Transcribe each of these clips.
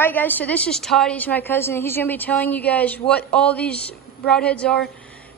All right, guys, so this is Todd. He's my cousin. He's going to be telling you guys what all these broadheads are,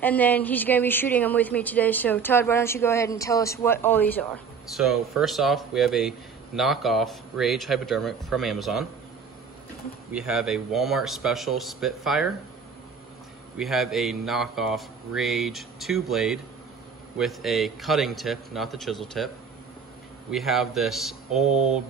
and then he's going to be shooting them with me today. So, Todd, why don't you go ahead and tell us what all these are? So first off, we have a knockoff Rage hypodermic from Amazon. We have a Walmart special Spitfire. We have a knockoff Rage two blade with a cutting tip, not the chisel tip. We have this old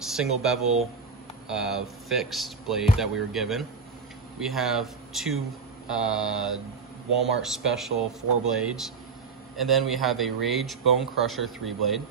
single bevel uh, fixed blade that we were given. We have two uh, Walmart special four blades. And then we have a Rage Bone Crusher three blade,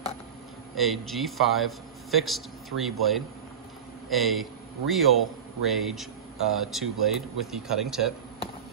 a G5 fixed three blade, a real Rage uh, two blade with the cutting tip.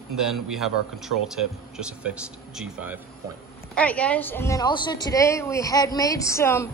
And then we have our control tip, just a fixed G5 point. All right, guys, and then also today we had made some,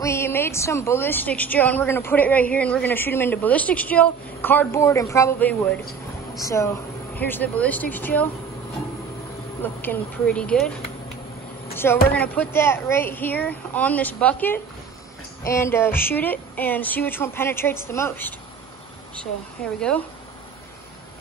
we made some ballistics gel, and we're gonna put it right here, and we're gonna shoot them into ballistics gel, cardboard, and probably wood. So here's the ballistics gel, looking pretty good. So we're gonna put that right here on this bucket and uh, shoot it and see which one penetrates the most. So here we go.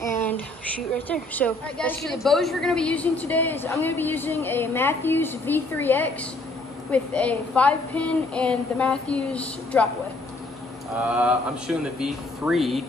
And shoot right there. So, all right, guys. So the bows we're gonna be using today is I'm gonna be using a Mathews V3X with a five pin and the Mathews drop away. Uh, I'm shooting the V3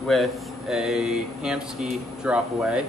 with a Hamskea drop away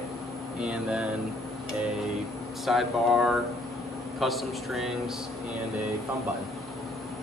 and then a sidebar, custom strings, and a thumb button.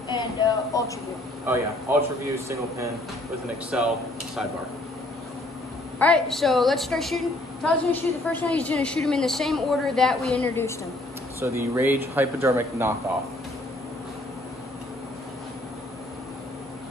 And uh, Ultra View. Oh yeah, Ultra View single pin with an Excel sidebar. All right, so let's start shooting. Todd's gonna shoot the first one. He's gonna shoot them in the same order that we introduced him. So the Rage Hypodermic knockoff.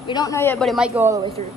We don't know yet, but it might go all the way through.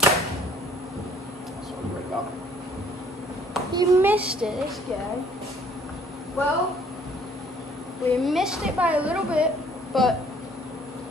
That's what right up. He missed it, this guy. Well, we missed it by a little bit, but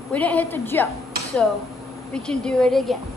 we didn't hit the jump, so we can do it again.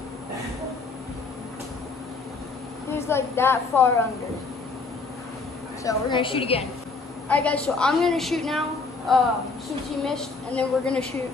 He's like that far under. So we're gonna shoot again. Alright guys, so I'm gonna shoot now, um, since he missed, and then we're gonna shoot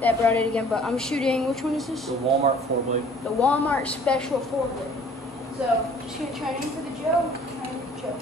that broadhead again, but I'm shooting, which one is this? The Walmart four blade. the Walmart Special 4-blade. So just gonna try and aim for the Joe. Try and for Joe.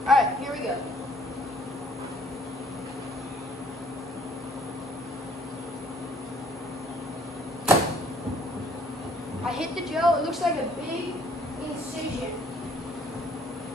All right, here we go. I hit the gel. It looks like a big incision,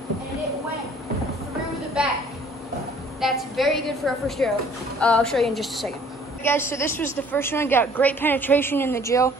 and it went through the back. That's very good for a first arrow. Uh, I'll show you in just a second. Guys, so this was the first one. Got great penetration in the gel.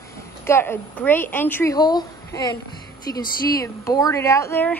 Got a great entry hole. And if you can see, it bored it out there.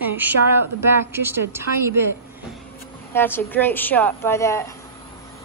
And it shot out the back just a tiny bit. That's a great shot by that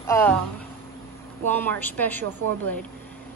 um, Walmart Special 4-blade.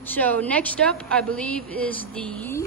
So next up, I believe, is the...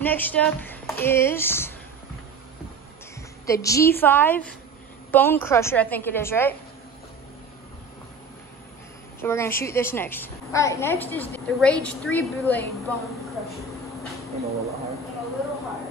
Next up is the G5 Bone Crusher, I think it is, right? So we're gonna shoot this next. All right, next is the Rage 3 Blade Bone Crusher. And a little higher. And a little higher.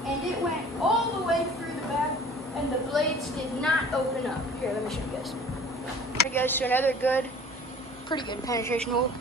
and it went all the way through the back, and the blades did not open up. Here, let me show you guys. So another good, pretty good penetration hole.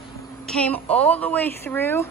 Came all the way through,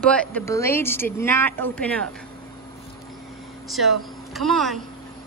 but the blades did not open up. So, come on.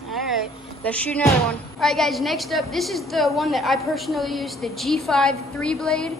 All right, let's shoot another one. All right, guys, next up, this is the one that I personally use, the G5 three blade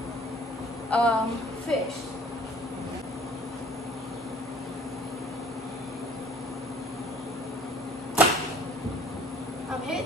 um, fish.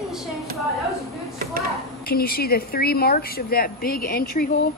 I'm the same spot. That was a good splat. Can you see the three marks of that big entry hole?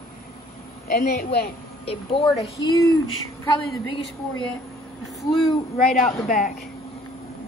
And then it went, it bored a huge, probably the biggest bore yet, It flew right out the back.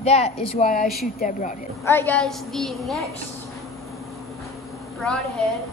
That is why I shoot that broadhead. All right, guys, the next broadhead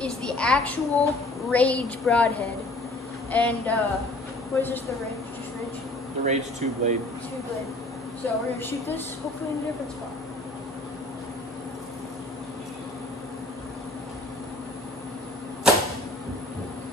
is the actual Rage broadhead. And uh, what is this, the Rage? Just Rage? The Rage two blade. Two blade. So we're gonna shoot this hopefully in a different spot.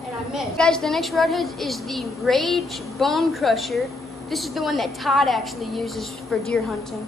I Guys, the next broadhead is the Rage Bone Crusher. This is the one that Todd actually uses for deer hunting.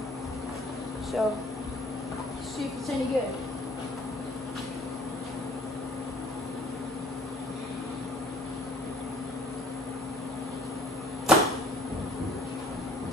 So, see if it's any good.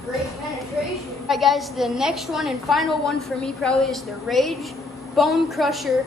Great penetration. Alright guys, the next one and final one for me probably is the Rage Bone Crusher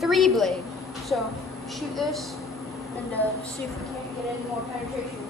3 blade. So, shoot this and uh, see if we can't get any more penetration.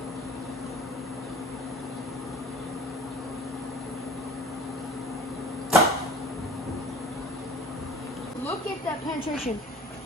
Look at that penetration.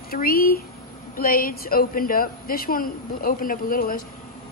Three blades opened up. This one opened up a little less.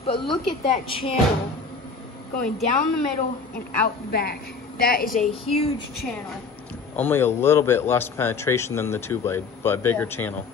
But look at that channel going down the middle and out the back. That is a huge channel. Only a little bit less penetration than the two blade, but bigger Yeah. channel.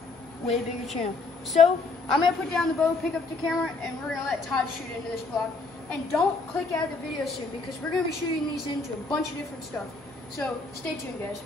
way bigger channel. So I'm gonna put down the bow, pick up the camera, and we're gonna let Todd shoot into this block. And don't click out of the video soon because we're gonna be shooting these into a bunch of different stuff. So stay tuned, guys.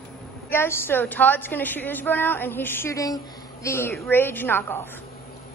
Guys, so Todd's gonna shoot his bow now, and he's shooting the Rage knockoff.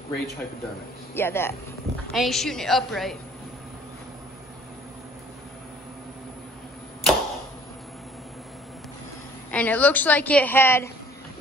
Rage hypodermics. Yeah, that. And he's shooting it upright. And it looks like it had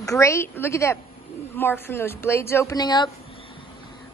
great, look at that mark from those blades opening up.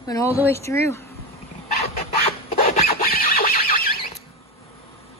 Went all the way through.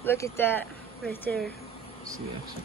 Look at that right there. See this?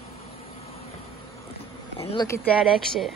And look at that exit.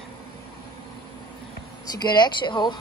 It's a good exit hole.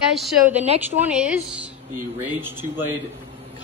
Guys, so the next one is The Rage two blade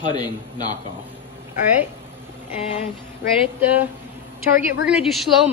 cutting knockoff. All right, and right at the target, we're gonna do slow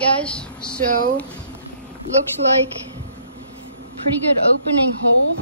mo. All right, guys. So looks like pretty good opening hole.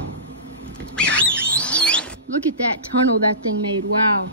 Look at that tunnel that thing made. Wow.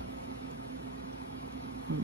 Oh,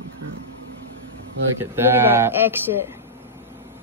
Look at Look at that. that exit.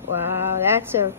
Wow, that's a.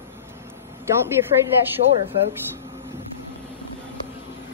Don't be afraid of that shoulder, folks. All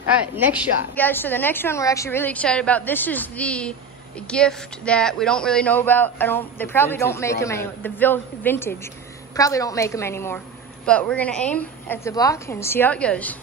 right, next shot, guys. So the next one we're actually really excited about. This is the gift that we don't really know about. I don't. They probably don't make them anymore. The vintage, probably don't make them anymore. But we're gonna aim at the block and see how it goes.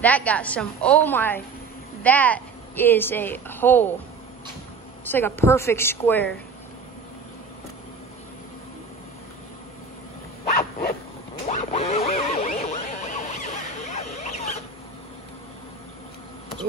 That got some. Oh my, that is a hole. It's like a perfect square.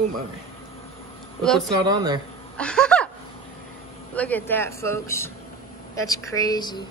Oh my. Look Look. what's not on there. Look at that, folks. That's crazy.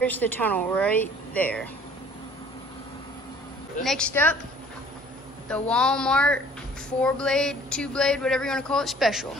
There's the tunnel right there. Next up, the Walmart four blade, two blade, whatever you want to call it, special.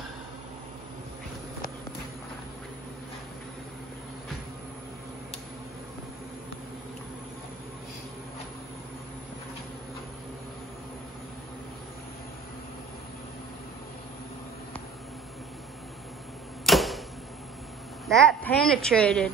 That penetrated.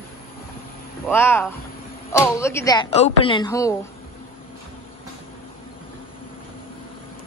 Wow. Oh, look at that opening hole.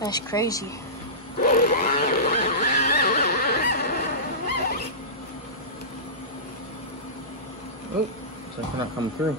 That's crazy. Oh, it's like not coming through.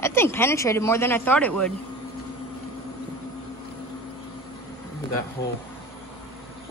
That thing penetrated more than I thought it would. Look at that hole.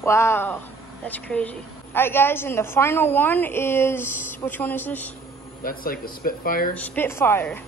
Wow. That's crazy. Alright, guys, and the final one is. Which one is this? That's like the Spitfire. Spitfire.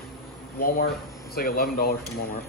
Walmart. It's like eleven dollars from Walmart.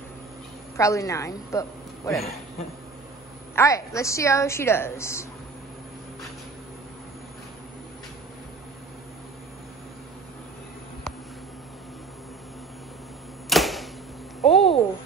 Probably nine, but whatever. Alright, let's see how she does. Oh,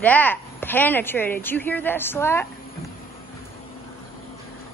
that penetrated. Did you hear that slat?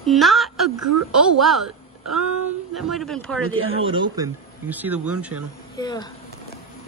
Not a gr- Oh wow. Um, that might have been part of Look the at other. how it opened. You can see the wound channel. Yeah.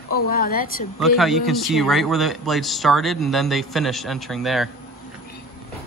Oh wow, that's a. Look how you can see channel. right where the blade started and then they finished entering there.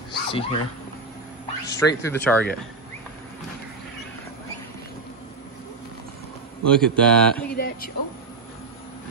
See here. Straight through the target. Look at that. Look at that. Oh.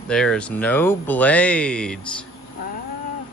There's no blades. Ah.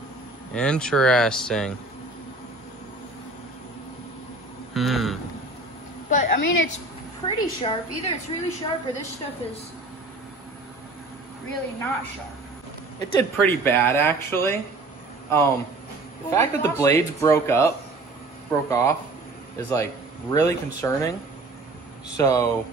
Interesting. Hmm. But I mean, it's pretty sharp. Either it's really sharp or this stuff is really not sharp. It did pretty bad actually. Um, the Well, fact that the blades broke up, broke off, is like really concerning. So,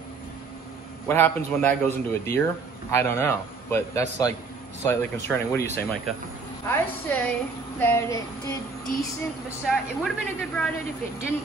what happens when that goes into a deer? I don't know, but that's like slightly concerning. What do you say, Micah? I say that it did decent. Beside, it would have been a good ride if it didn't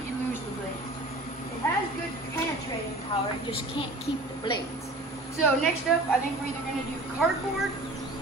power, it just can't keep the blades. So next up, I think we're either gonna do cardboard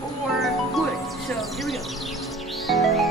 or wood. So here we go.